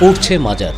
পড়ছে মাজার।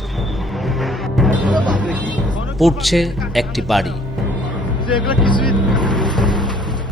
পড়ছে একটি বাড়ি।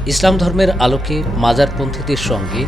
ইসলাম ধর্মের আলোকে মাজারপন্থীদের সঙ্গে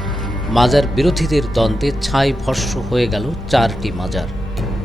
মাজার বিরোধীদের দ্বন্দ্বে ছাই ভস্য হয়ে গেল চারটি মাজার।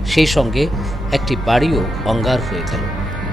সেই সঙ্গে একটি বাড়িও অঙ্গার হয়ে গেল।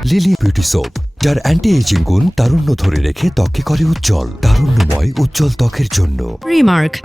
লিলি বিউটি সোপ যার অ্যান্টি এজিং গুণ তারুণ্য ধরে রেখে ত্বকে করে উজ্জ্বল তারুণ্যময় উজ্জ্বল ত্বকের জন্য। Remark.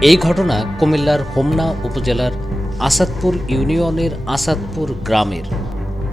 এই ঘটনা কুমিল্লার হোমনা উপজেলার আসাদপুর ইউনিয়নের আসাদপুর গ্রামের।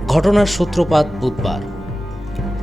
ঘটনার সূত্রপাত বুধবার।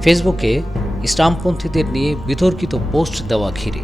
ফেসবুকে ইসলামপন্থীদের নিয়ে বিতর্কিত পোস্ট দেওয়া ঘিরে।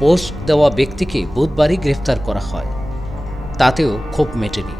পোস্ট দেওয়া ব্যক্তিকে বুধবারই গ্রেফতার করা হয়। তাতেও ক্ষোভ মেটেনি।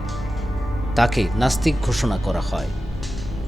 তাকে নাস্তিক ঘোষণা করা হয়।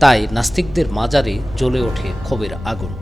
তাই নাস্তিকদের মাজারে জ্বলে ওঠে ক্ষোভের আগুন।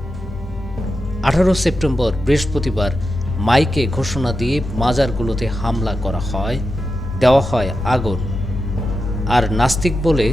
আঠারো সেপ্টেম্বর বৃহস্পতিবার মাইকে ঘোষণা দিয়ে মাজারগুলোতে হামলা করা হয় দেওয়া হয় আগুন। আর নাস্তিক বলে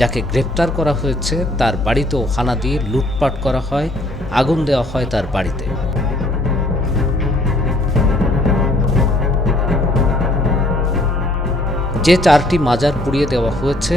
যাকে গ্রেপ্তার করা হয়েছে, তার বাড়িতেও হানা দিয়ে লুটপাট করা হয়, আগুন দেওয়া হয় তার বাড়িতে। যে চারটি মাজার পুড়িয়ে দেওয়া হয়েছে,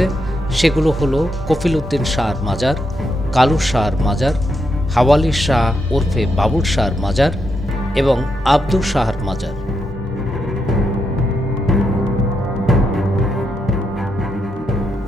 সেগুলো হলো কফিল উদ্দিন শাহর মাজার কালু শাহর মাজার, হাওয়ালি শাহ ওরফে বাবুল শাহর মাজার এবং আব্দুল শাহর মাজার।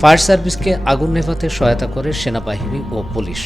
ফায়ার সার্ভিসকে আগুন নেভাতে সহায়তা করে সেনাবাহিনী ও পুলিশ।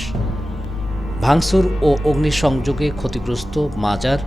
ভাঙচুর ও অগ্নিসংযোগে ক্ষতিগ্রস্ত মাজার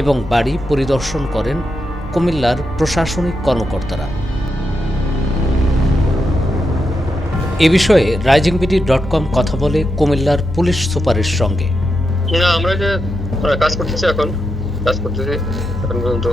এবং বাড়ি পরিদর্শন করেন কুমিল্লার প্রশাসনিক কর্মকর্তারা। এ বিষয়ে রাইজিংবিডি ডট কম কথা বলে কুমিল্লার পুলিশ সুপারের সঙ্গে। না আমরা যে কাজ করতেছি এখন কাজ করতেছি এখন পর্যন্ত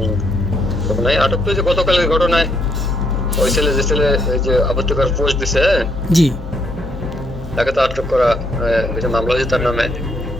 উম, আটক তো যে গতকালের ঘটনায়। ওই ছেলে যে ছেলে এই যে পোস্ট দিছে হ্যাঁ, জি। তাকে তো আটক করা যে মামলা হয়েছে তার নামে।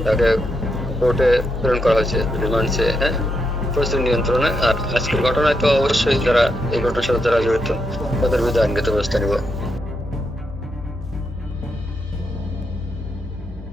তাকে কোর্টে প্রেরণ করা হয়েছে রিমান্ড চেয়ে হ্যাঁ? পরিস্থিতি নিয়ন্ত্রণে আর আজকের ঘটনায় তো অবশ্যই যারা এই ঘটনার সাথে যারা জড়িত তাদের বিরুদ্ধে আইনগত ব্যবস্থা নেব।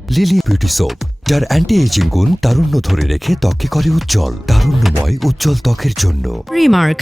লিলি বিউটি সোপ যার অ্যান্টি এজিং গুণ তারুণ্য ধরে রেখে ত্বকে করে উজ্জ্বল তারুণ্যময় উজ্জ্বল ত্বকের জন্য। Remark.